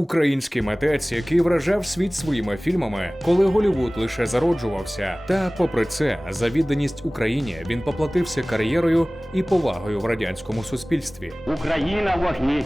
Український митець, який вражав світ своїми фільмами, коли Голівуд лише зароджувався. Та, попри це, за відданість Україні він поплатився кар'єрою і повагою в радянському суспільстві. Україна в вогні.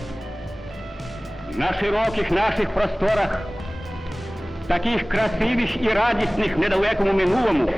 На широких наших просторах, таких красивих і радісних недалекому минулому,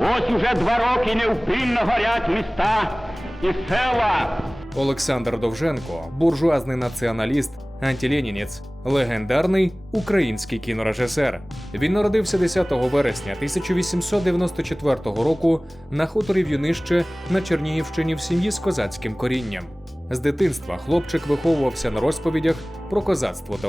ось уже два роки невпинно горять міста і села. Олександр Довженко, буржуазний націоналіст, антиленінець, легендарний український кінорежисер. Він народився 10 вересня 1894 року на хуторі В'юнище на Чернігівщині в сім'ї з козацьким корінням. З дитинства хлопчик виховувався на розповідях про козацтво та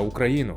Україну.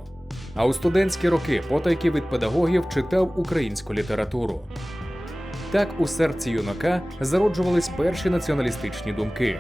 А у студентські роки потайки від педагогів читав українську літературу. Так у серці юнака зароджувались перші націоналістичні думки.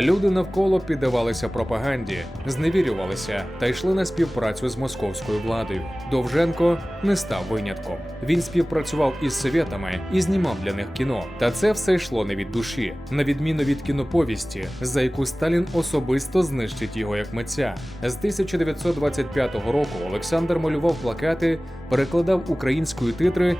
Люди навколо піддавалися пропаганді, зневірювалися та йшли на співпрацю з московською владою. Довженко не став винятком. Він співпрацював із совєтами і знімав для них кіно. Та це все йшло не від душі, на відміну від кіноповісті, за яку Сталін особисто знищить його як митця. З 1925 року Олександр малював плакати, перекладав українською титри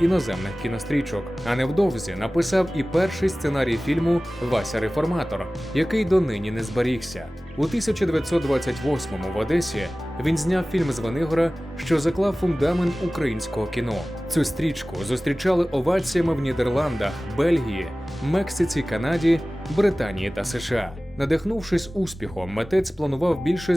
іноземних кінострічок. А невдовзі написав і перший сценарій фільму Вася Реформатор, який донині не зберігся. У 1928-му в Одесі він зняв фільм з Венигора, що заклав фундамент українського кіно. Цю стрічку зустрічали оваціями в Нідерландах, Бельгії, Мексиці, Канаді, Британії та США. Надихнувшись успіхом, митець планував більше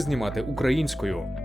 знімати українською.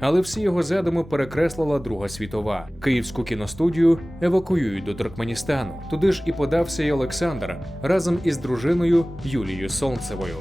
Але всі його задуми перекреслила Друга світова. Київську кіностудію евакуюють до Туркменістану. Туди ж і подався й Олександр разом із дружиною Юлією Солнцевою.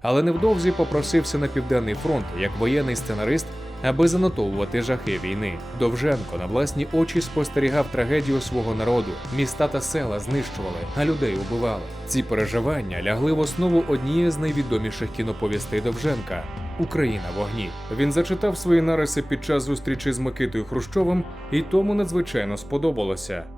Але невдовзі попросився на південний фронт як воєнний сценарист, аби занотовувати жахи війни. Довженко на власні очі спостерігав трагедію свого народу. Міста та села знищували, а людей убивали. Ці переживання лягли в основу однієї з найвідоміших кіноповістей Довженка Україна в огні. Він зачитав свої нариси під час зустрічі з Микитою Хрущовим, і тому надзвичайно сподобалося.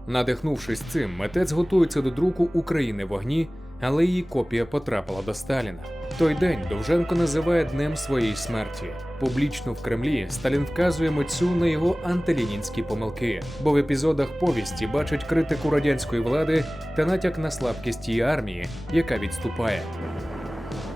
Надихнувшись цим, митець готується до друку України в огні, але її копія потрапила до Сталіна. Той день Довженко називає днем своєї смерті. Публічно в Кремлі Сталін вказує митцю на його антилінінські помилки, бо в епізодах повісті бачить критику радянської влади та натяк на слабкість її армії, яка відступає.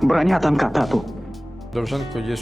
Броня танка тату. Довженко є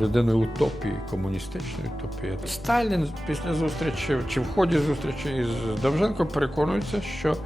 людиною утопії, комуністичної утопії. Сталін після зустрічі чи в ході зустрічі із Довженко переконується, що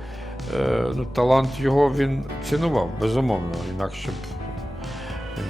е, ну, талант його він цінував, безумовно, інакше б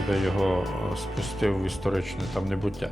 би його спустив в історичне там небуття.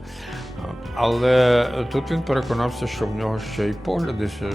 Але тут він переконався, що в нього ще й погляди е,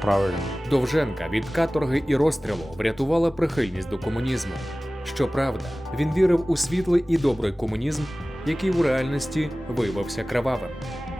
правильні. Довженка від каторги і розстрілу врятувала прихильність до комунізму. Щоправда, він вірив у світлий і добрий комунізм, який у реальності виявився кровавим.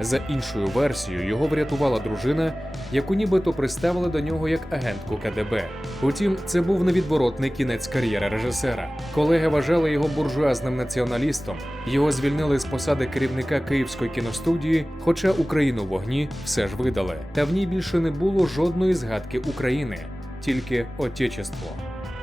За іншою версією, його врятувала дружина, яку нібито приставили до нього як агентку КДБ. Утім, це був невідворотний кінець кар'єри режисера. Колеги вважали його буржуазним націоналістом. Його звільнили з посади керівника Київської кіностудії, хоча Україну в вогні все ж видали. Та в ній більше не було жодної згадки України, тільки Отечество.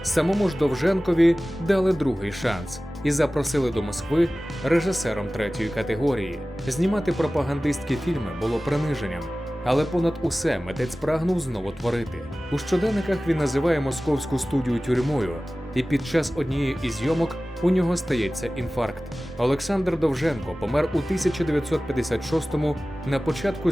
Самому ж Довженкові дали другий шанс і запросили до Москви режисером третьої категорії. Знімати пропагандистські фільми було приниженням, але понад усе митець прагнув знову творити. У щоденниках він називає московську студію тюрмою, і під час однієї із зйомок у нього стається інфаркт. Олександр Довженко помер у 1956-му на початку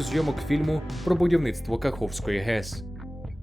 зйомок фільму про будівництво Каховської ГЕС.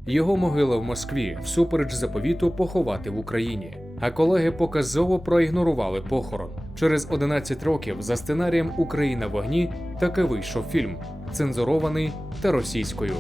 Його могила в Москві всупереч заповіту поховати в Україні. А колеги показово проігнорували похорон. Через 11 років за сценарієм Україна в вогні таки вийшов фільм, цензурований та російською,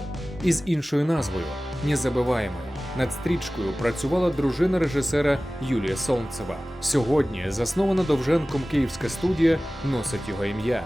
із іншою назвою Незабиваємо. Над стрічкою працювала дружина режисера Юлія Солнцева. Сьогодні заснована Довженком Київська студія носить його ім'я.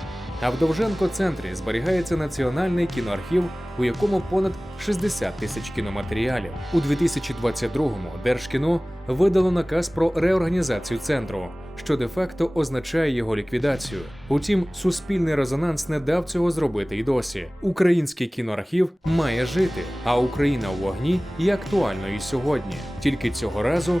А в Довженко центрі зберігається національний кіноархів, у якому понад 60 тисяч кіноматеріалів. У 2022-му Держкіно видало наказ про реорганізацію центру, що де-факто означає його ліквідацію. Утім, суспільний резонанс не дав цього зробити й досі. Український кіноархів має жити, а Україна у вогні є актуальною сьогодні. Тільки цього разу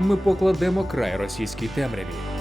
ми покладемо край російській темряві.